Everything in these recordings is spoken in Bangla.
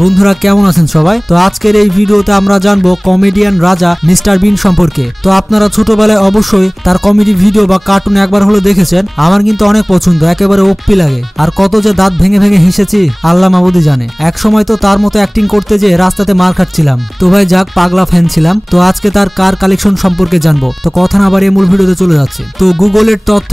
বন্ধুরা, কেমন আছেন সবাই? তো আজকের এই ভিডিওতে আমরা জানব কমেডিয়ান রাজা মিস্টার বিন সম্পর্কে। তো আপনারা ছোটবেলায় অবশ্যই তার কমেডি ভিডিও বা কার্টুন একবার হলো দেখেছেন। আমার কিন্তু অনেক পছন্দ, একেবারে ওপ্পি লাগে। আর কত যে দাঁত ভেঙে ভেঙে হেসেছি, আল্লাহ মাবুদি জানে। এক সময় তো তার মতো অ্যাক্টিং করতে যেয়ে রাস্তাতে মার খাচ্ছিলাম তো ভাই, যাক, পাগলা ফ্যান ছিলাম। তো আজকে তার কার কালেকশন সম্পর্কে জানব? তো কথা না বাড়িয়ে মূল ভিডিওতে চলে যাচ্ছে। তো গুগলের তথ্য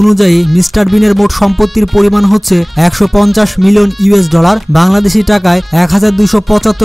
অনুযায়ী মিস্টার বিনের মোট সম্পত্তির পরিমাণ হচ্ছে একশো পঞ্চাশ মিলিয়ন ইউএস ডলার, বাংলাদেশি টাকায় এক হাজার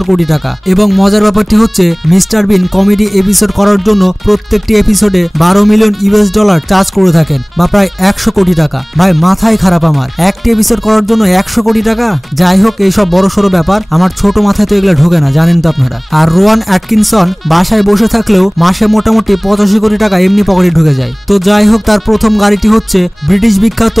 কোটি টাকা। এবং মজার ব্যাপারটি হচ্ছে, মিস্টার বিন কমেডি এপিসোড করার জন্য প্রত্যেকটি এপিসোডে বারো মিলিয়ন ইউএস ডলার চার্জ করে থাকেন, বা প্রায় একশো কোটি টাকা। ভাই, মাথায় খারাপ আমার। একটি এপিসোড করার জন্য একশো কোটি টাকা? যাই হোক এইসব বড় সড়ো ব্যাপার, আমার ছোট মাথায় তো এগুলো ঢোকে না, জানেন তো আপনারা। আর রোয়ান অ্যাটকিনসন বাসায় বসে থাকলেও মাসে মোটামুটি পঁচাশি কোটি টাকা এমনি পকেটে ঢুকে যায়। তো যাই হোক, তার প্রথম গাড়িটি হচ্ছে ব্রিটিশ বিখ্যাত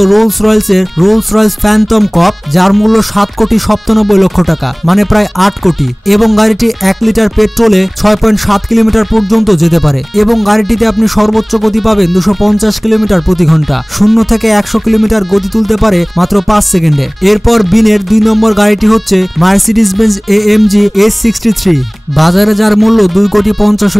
রোলস রয়েলসের রোলস রয়েলস ফ্যান্টম কপ, যার মূল্য সাত কোটি সপ্তানব্বই লক্ষ টাকা। মানে প্রায় আট কোটি এবং গাড়িটি এক লিটার পেট্রোলে ছয় পয়েন্ট সাত কিলোমিটার পর্যন্ত যেতে পারে এবং গাড়িটিতে আপনি সর্বোচ্চ গতি পাবেন দুশো পঞ্চাশ কিলোমিটার প্রতি ঘণ্টা। শূন্য থেকে একশো কিলোমিটার গতি তুলতে পারে মাত্র পাঁচ সেকেন্ডে। এরপর বিনের দুই নম্বর গাড়িটি হচ্ছে Mercedes Benz A M G S sixty three. বাজারে যার মূল্য দুই কোটি পঞ্চাশ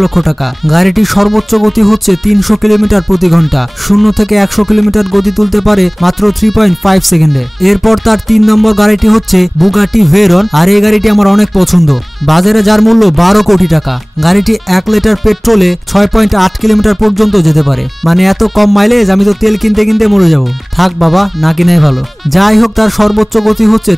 লক্ষ টাকা, গাড়িটির সর্বোচ্চ গতি হচ্ছে তিনশো কিলোমিটার প্রতি ঘণ্টা। শূন্য থেকে একশো কিলোমিটার গতি তুলতে পারে মাত্র থ্রি পয়েন্ট ফাইভ সেকেন্ডে। এরপর তার তিন নম্বর গাড়িটি হচ্ছে বুগাটি ভেরন, আর এই গাড়িটি আমার অনেক পছন্দ। বাজারে যার মূল্য বারো কোটি টাকা, গাড়িটি এক লিটার পেট্রোলে ছয় পয়েন্ট আট কিলোমিটার পর্যন্ত যেতে পারে। মানে এত কম মাইলেজ আমি তো তেল কিনতে কিনতে মরে যাব। থাক বাবা, না কিনাই ভালো। যাই হোক, তার সর্বোচ্চ গতি হচ্ছে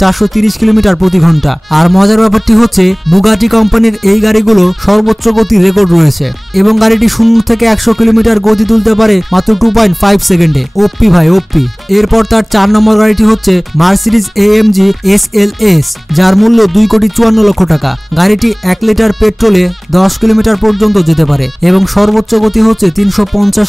চারশো তিরিশ কিলোমিটার প্রতি ঘণ্টা। আর মজার ব্যাপারটি হচ্ছে, বুগাটি কোম্পানির এই গাড়িগুলো সর্বোচ্চ গতি রেকর্ড রয়েছে। এবং গাড়িটি শূন্য থেকে একশো কিলোমিটার গতি তুলতে পারে মাত্র টু পয়েন্ট ফাইভ সেকেন্ডে ওপ্পি ভাই, ওপ্পি। এরপর তার চার নম্বর গাড়িটি হচ্ছে Mercedes AMG S L S যার মূল্য দুই কোটি চুয়ান্ন লক্ষ টাকা। গাড়িটি এক লিটার পেট্রোলে দশ কিলোমিটার পর্যন্ত যেতে পারে এবং সর্বোচ্চ গতি হচ্ছে তিনশো পঞ্চাশ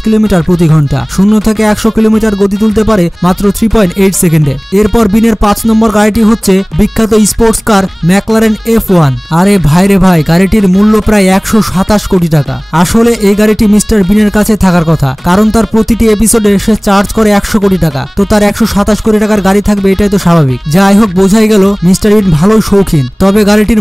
কিলোমিটার প্রতি ঘণ্টা। শূন্য থেকে একশো কিলোমিটার গতি তুলতে পারে মাত্র থ্রি পয়েন্ট এইট সেকেন্ডে এরপর বিনের পাঁচ নম্বর গাড়িটি হচ্ছে বিখ্যাত sports car McLaren F one আরে ভাই রে ভাই, গাড়িটির মূল্য প্রায় একশো সাতাশ কোটি টাকা। আসলে এই গাড়িটি মিস্টার বিনের কাছে থাকার কথা। কারণ তার প্রতিটি এপিসোডে সে চার্জ করে একশো কোটি টাকা। তো তার একশো সাতাশ কোটি টাকার গাড়ি থাকবে, এটাই তো স্বাভাবিক। যাই হোক, বোঝাই গেল, মিস্টার বিন ভালোই শৌখিন। তবে গাড়িটির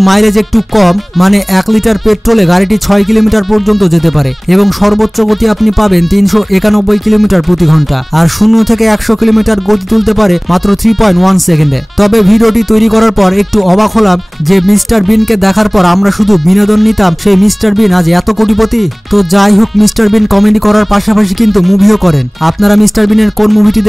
মাইলেজ একটু কম মানে এক লিটার পেট্রোলে গাড়িটি ছয় কিলোমিটার পর্যন্ত যেতে পারে এবং সর্বোচ্চ গতি আপনি পাবেন তিনশো একানব্বই কিলোমিটার প্রতি ঘণ্টা, আর শূন্য থেকে একশো কিলোমিটার গতি তুলতে পারে মাত্র থ্রি পয়েন্ট ওয়ান সেকেন্ডে। তবে ভিডিওটি তৈরি করার পর একটু অবাক হলাম যে মিস্টার বিনকে দেখার পর আমরা শুধু বিনোদন নিতাম, সেই মিস্টার বিন আজ এত কোটিপতি? তো যাই হোক, মিস্টার বিন কমেডি করার পাশাপাশি কিন্তু মুভিও করেন। আপনারা মিস্টার বিনের কোন মুভিটি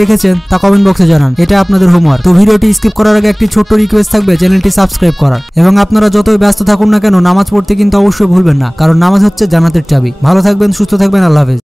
দেখেছেন তা কমেন্ট বক্সে জানান। এটা আপনাদের হোমওয়ার্ক তো ভিডিওটি স্কিপ করার আগে একটি ছোট্ট রিকোয়েস্ট থাকবে, চ্যানেলটি সাবস্ক্রাইব করার এবং আপনারা যতই ব্যস্ত থাকুন না কেন, নামাজ পড়তে কিন্তু অবশ্যই ভুলবেন না, কারণ নামাজ হচ্ছে জান্নাতের চাবি। ভালো থাকবেন, সুস্থ থাকবেন, আল্লাহ হাফেজ।